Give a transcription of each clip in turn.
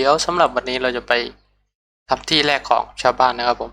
เดี๋ยวสำหรับวันนี้เราจะไปทำที่แรกของชาวบ้านนะครับผม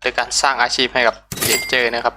โดยการสร้างอาชีพให้กับเด็กเจอนะครับ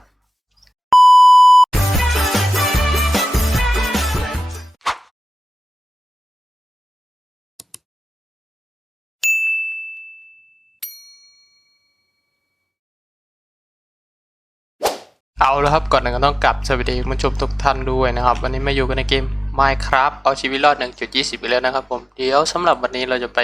เอาแล้วครับก่อนอื่นก็ต้องกลับสวัสดีคุณผู้ชมทุกท่านด้วยนะครับ วันนี้มาอยู่กันในเกม Minecraft เอาชีวิตรอด 1.20ไปแล้วนะครับผม เดี๋ยวสำหรับวันนี้เราจะไป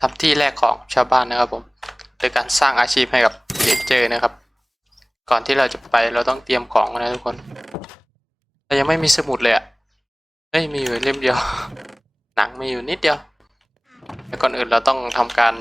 ทำที่แรกของชาวบ้านนะครับผมโดยการสร้างอาชีพให้กับเด็กเจอนะครับ ก่อนที่เราจะไปเราต้องเตรียมของนะทุกคนแต่ยังไม่มีสมุดเลยอะเฮ้ยมีอยู่เล่มเดียว หนังมีอยู่นิดเดียวแต่ก่อนอื่นเราต้องทำการ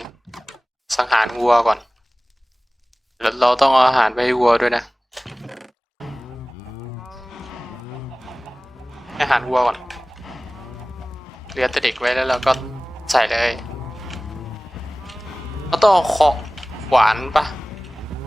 สังหารวัวก่อนแล้วเราต้องเอาอาหารไปวัวด้วยนะ อาหารวัวก่อนเหลือต่เด็กไว้แล้วเราก็ใส่เลยเราต้องเอาขอขวานปะ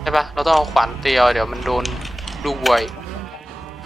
ใช่ปะเราต้องเอาขวานเตียวเดี๋ยวมันโดนลูกวัว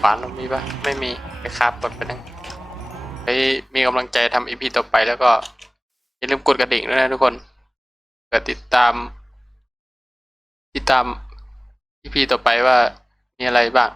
ขวานเรามีปะไม่มีไปคาบกดไปนึงไปมีกำลังใจทำอีพีต่อไปแล้วก็อย่าลืมกดกระดิ่งด้วยนะทุกคนเพื่อติดตาม ติดตามอีพีต่อไปว่ามีอะไรบ้าง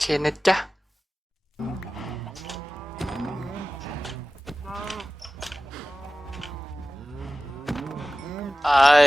เคนะจ๊ะตาย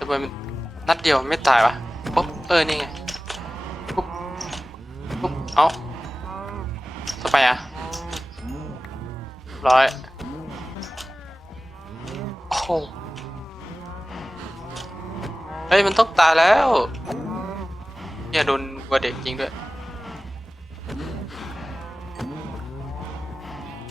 ทำไมมันนัดเดียวไม่ตายวะปุ๊บเออ นี่ไง ปุ๊บ ปุ๊บ เอาทำไมอะ ร้อย โอ้ เฮ้ยมันต้องตายแล้ว เนี่ยโดนวัวเด็กจริงด้วย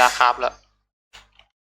ลาคราบแล้ว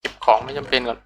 เก็บของไม่จำเป็นก่อน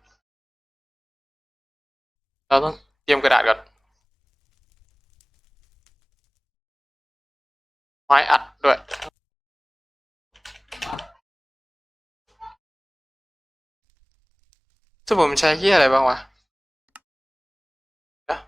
เราต้องเตรียมกระดาษก่อน ไม้อัดด้วยสมุนใช้ที่อะไรบ้างวะเดี๋ยว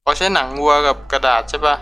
เขาใช้หนังวัวกับกระดาษใช่ปะ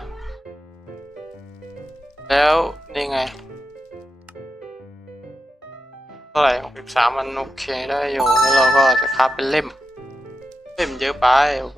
แล้วนี่ไง เท่าไหร่หกสิบสามมันโอเคได้อยู่แล้วเราก็จะคับเป็นเล่ม เล่มเยอะไป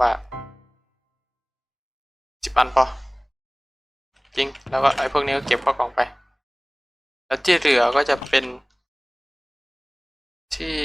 ว่าสิบอันพอ จริง แล้วก็ไอ้พวกนี้ก็เก็บเข้ากล่องไป แล้วที่เหลือก็จะเป็น ที่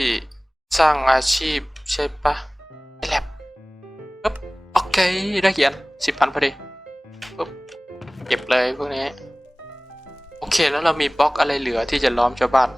สร้างอาชีพใช่ปะไอแลบปึ๊บโอเคได้เขียนสิบพันพอดีปึ๊บเก็บเลยพวกนี้ โอเคแล้วเรามีบล็อกอะไรเหลือที่จะล้อมชาวบ้าน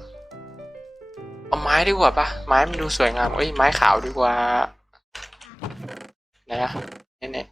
ม้ดีกว่าปะไม้มันดูสวยงามเอ้ยไม้ขาวดีกว่าไหนอะนี่นี่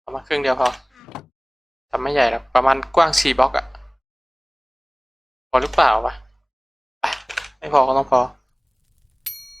เอามาครึ่งเดียวพอทำไม่ใหญ่หรอกประมาณกว้างสี่บล็อกอะพอหรือเปล่าวะไปไม่พอก็ต้องพอ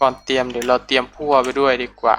ก่อนเตรียมเดี๋ยวเราเตรียมพั่วไปด้วยดีกว่า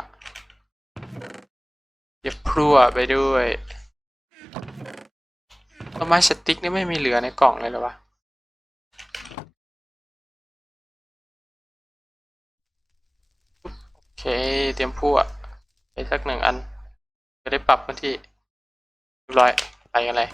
เก็บพั่วไปด้วยแล้วไม้สติ๊กนี่ไม่มีเหลือในกล่องเลยหรอวะ เคเตรียมพั่วไปสักหนึ่งอัน จะได้ปรับพื้นที่เรียบร้อยไปกันเลย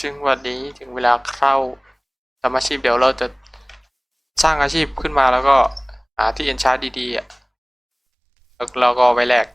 จึงวันนี้ถึงเวลาเข้าทำอาชีพเดี๋ยวเราจะสร้างอาชีพขึ้นมาแล้วก็หาที่เอ็นชาร์ดดีๆอะแล้วเราก็ไปแลก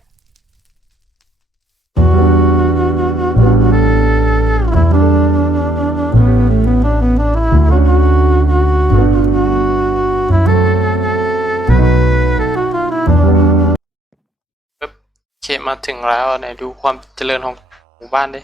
มาถึงแล้วไหนดูความเจริญของหมู่บ้านดิ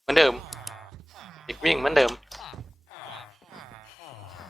เหมือนเดิมอีกวิ่งเหมือนเดิม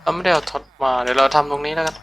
เราไม่ได้เอาท็อตมาเดี๋ยวเราทำตรงนี้แล้วกัน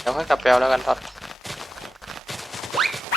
เดี๋ยวค่อยกลับไปเอาแล้วกันท็อต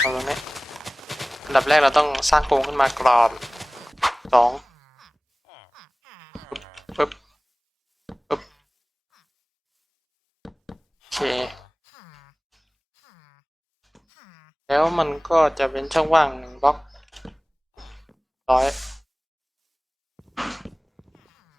ทำตรงนี้อันดับแรกเราต้องสร้างโครงขึ้นมากรอบสองปึ๊บปึ๊บ เค แล้วมันก็จะเป็นช่องว่างหนึ่งบล็อกร้อย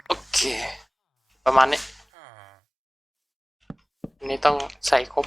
โอเค ประมาณนี้อันนี้ต้องใส่ครบ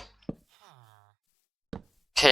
โอเค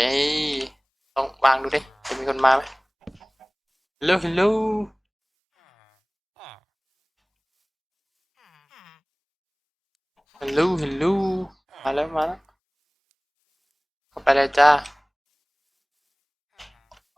ต้องวางดูดิจะมีคนมาไหม Hello Hello ฮัลโหลฮัลโหลมาแล้วมาแล้วเข้าไปเลยจ้า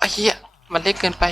ไอ้เหี้ยมันเล็กเกินไป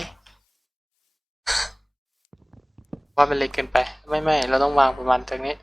ว่ามันเล็กเกินไป ไม่ไม่เราต้องวางประมาณตรงนี้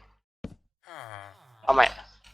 เอาใหม่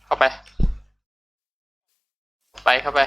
เข้าไป ไปเข้าไป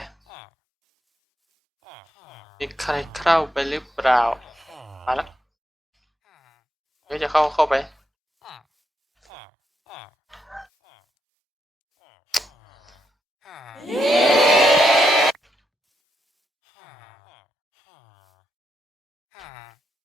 มีใครเข้าไปหรือเปล่า มาแล้วเดี๋ยวจะเข้าเข้าไป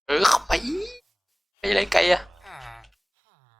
เออเข้าไป ไปอะไรไกลอะ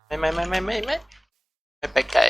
ไม่ไม่ไม่ไม่ไม่ไม่ไม่ไปไกล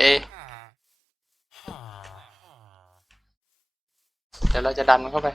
เดี๋ยวเราจะดันมันเข้าไป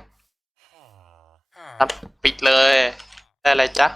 ดันปิดเลย ได้อะไรจ๊ะ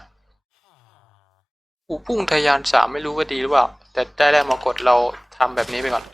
อูพุ่งทะยานสามไม่รู้ว่าดีหรือเปล่า แต่ได้แรกมากดเราทำแบบนี้ไปก่อน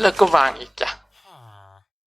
แล้วก็วางอีกจ้ะ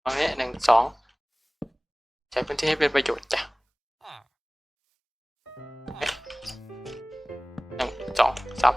วางนี้หนึ่งสองใช้พื้นที่ให้เป็นประโยชน์จ้ะ สองสาม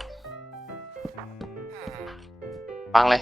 ฟังเลย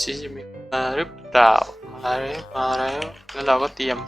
ซีจะมีมาหรือเปล่ามาแล้วมาแล้วแล้วเราก็เตรียม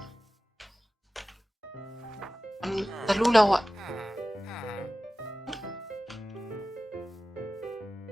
มันจะรู้เราอะ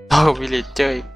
เอาวิลเลจเจอร์อีก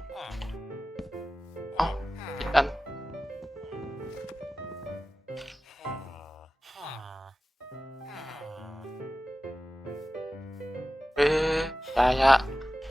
ยอย่า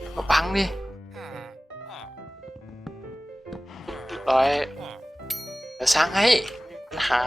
อย่ามาปังดิร้อยเดี๋ยวสร้างให้ปัญหา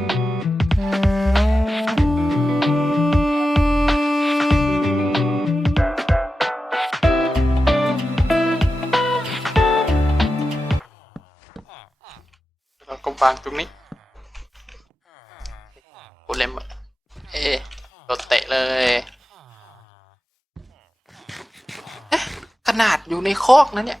นาดอยู่ในคอกนะเนี่ย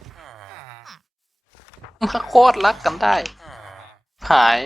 มาโคตรรักกันได้ หาย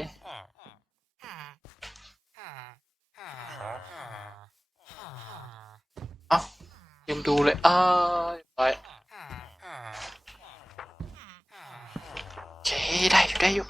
เอ้าลืมดูเลยอ้าวไปโอเคได้อยู่ได้อยู่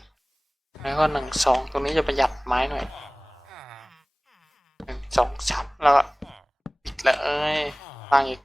แล้วก็หนึ่งสองตรงนี้จะประหยัดไม้หน่อยหนึ่งสองสามแล้วก็ปิดเลยวางอีก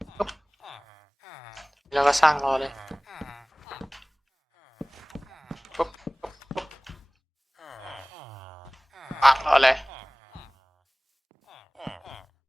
แล้วก็สร้างรอเลยปุ๊บปุ๊บปังรอเลย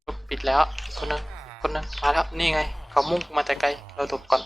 ปุ๊บปิดแล้วคนนึงคนนึงมาแล้วนี่ไง เขามุ่งมาแต่ไกล เราตบก่อน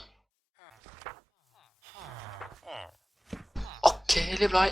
โอเคเรียบร้อย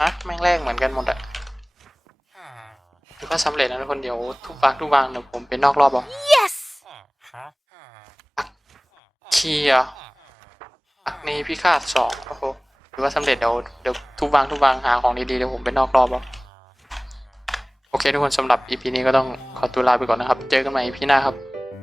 อะแม่งแรกเหมือนกันหมดอะถือว่าสำเร็จนะทุกคนเดี๋ยวทุกวางทุกวางเดี๋ยวผมเป็นนอกรอบเอา Yes! เคลียร์อักนีพิฆาตสองโอ้โหถือว่าสำเร็จเดี๋ยวเดี๋ยวทุบวางทุบวางหาของดีๆเดี๋ยวผมไปนอกรอบเอาโอเคทุกคนสำหรับ EP นี้ก็ต้องขอตัวลาไปก่อนนะครับ เจอกันใหม่ EP หน้าครับ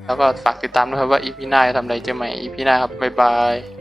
แล้วก็ฝากติดตามด้วยครับว่า EP หน้าจะทำอะไรเจอใหม่ EP หน้าครับบ๊ายบาย